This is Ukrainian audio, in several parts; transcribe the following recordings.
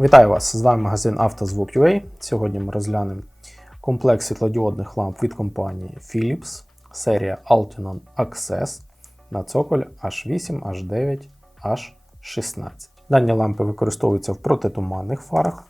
Вітаю вас! З вами магазин «Автозвук.UA». Сьогодні ми розглянемо комплект світлодіодних ламп від компанії Philips, серія Altenon Access на цоколь H8, H9, H16. Дані лампи використовуються в протитуманних фарах.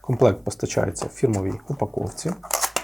Комплект постачається в фірмовій упаковці.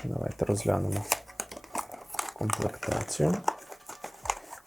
Давайте розглянемо комплектацію.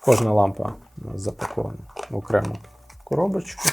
Кожна лампа запакована в окрему коробочку.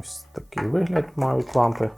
Ось такий вигляд мають лампи.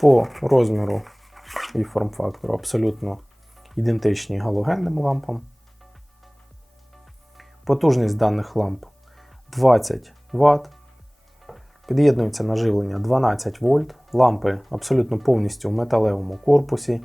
По розміру і форм-фактору абсолютно ідентичні галогенним лампам. Потужність даних ламп 20 Вт. Під'єднується на живлення 12 вольт. Лампи абсолютно повністю в металевому корпусі.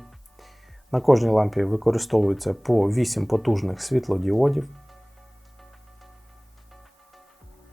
На кожній лампі використовується по 8 потужних світлодіодів.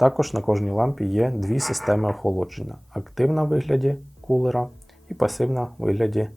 Також на кожній лампі є дві системи охолодження: активна в вигляді кулера і пасивна в вигляді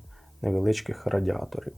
невеличких радіаторів.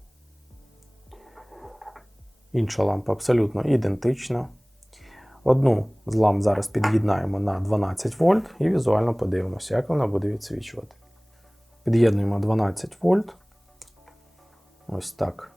Інша лампа абсолютно ідентична. Одну з ламп зараз під'єднаємо на 12 вольт і візуально подивимося, як вона буде відсвічувати. Під'єднуємо 12 вольт. Ось так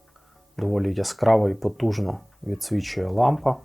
доволі яскраво і потужно відсвічує лампа.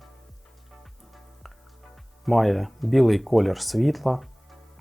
Має білий колір світла,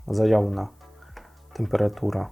заявлена температура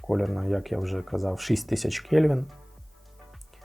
колірна, як я вже казав, 6000 Кельвін.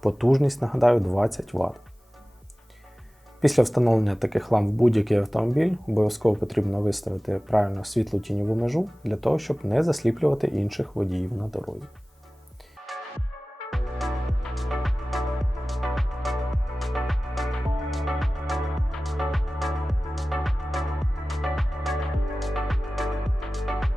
Потужність, нагадаю, 20 Вт. Після встановлення таких ламп в будь-який автомобіль обов'язково потрібно виставити правильно світло тіньову межу для того, щоб не засліплювати інших водіїв на дорозі.